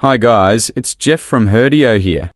Hi guys, it's Jeff from Herdio here.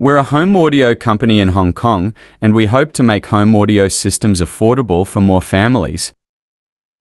We're a home audio company in Hong Kong and we hope to make home audio systems affordable for more families.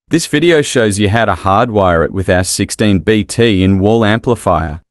This video shows you how to hardwire it with our 16BT in-wall amplifier.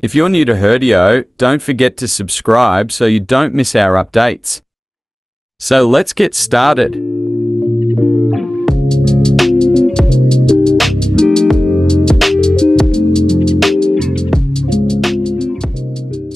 If you're new to Herdio, don't forget to subscribe so you don't miss our updates. So let's get started.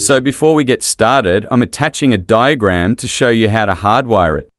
So before we get started, I'm attaching a diagram to show you how to hardwire it.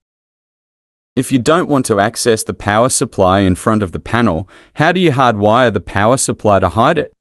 If you don't want to access the power supply in front of the panel, how do you hardwire the power supply to hide it?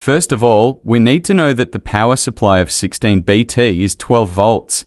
First of all, we need to know that the power supply of 16BT is 12 volts,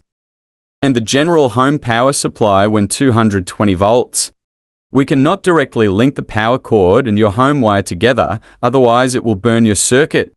and the general home power supply when 220 volts. We cannot directly link the power cord and your home wire together, otherwise it will burn your circuit.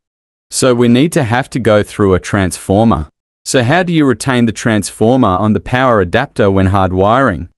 So we need to have to go through a transformer. So how do you retain the transformer on the power adapter when hardwiring?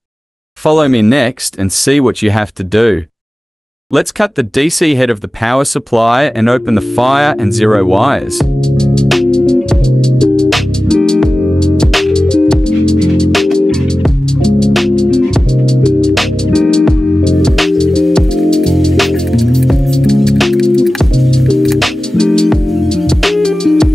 Follow me next and see what you have to do. Let's cut the DC head of the power supply and open the fire and zero wires.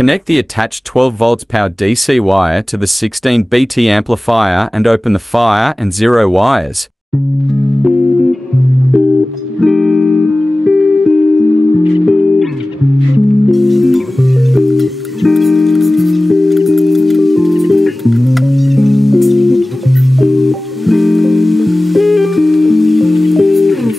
Connect the attached 12 volts power DC wire to the 16 BT amplifier and open the fire and zero wires.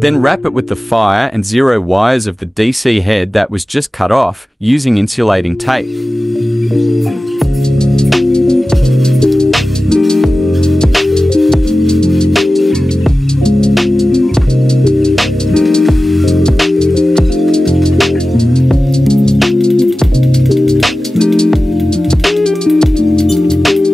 Then wrap it with the fire and zero wires of the DC head that was just cut off using insulating tape.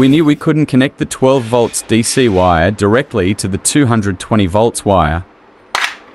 We knew we couldn't connect the 12 volts DC wire directly to the 220 volts wire.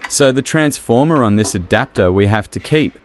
So the transformer on this adapter we have to keep.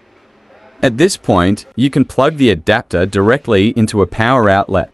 At this point, you can plug the adapter directly into a power outlet.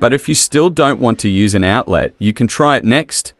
But if you still don't want to use an outlet, you can try it next.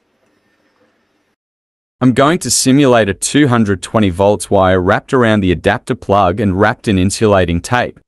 I'm going to simulate a 220 volts wire wrapped around the adapter plug and wrapped in insulating tape.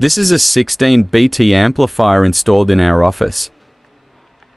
This is a 16 BT amplifier installed in our office.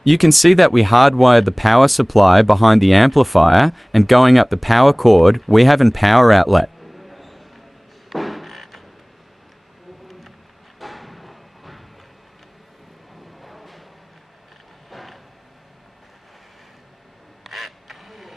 You can see that we hardwired the power supply behind the amplifier and going up the power cord we have an power outlet.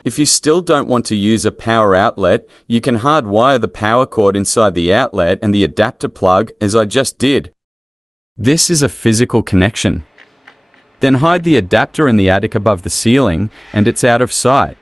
If you still don't want to use a power outlet, you can hardwire the power cord inside the outlet and the adapter plug as I just did. This is a physical connection. Then hide the adapter in the attic above the ceiling and it's out of sight.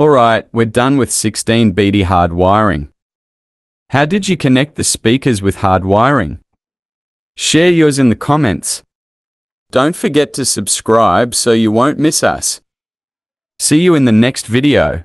Alright, we're done with 16 BT hard wiring. How did you connect the speakers with hard wiring? Share yours in the comments. Don't forget to subscribe so you won't miss us. See you in the next video.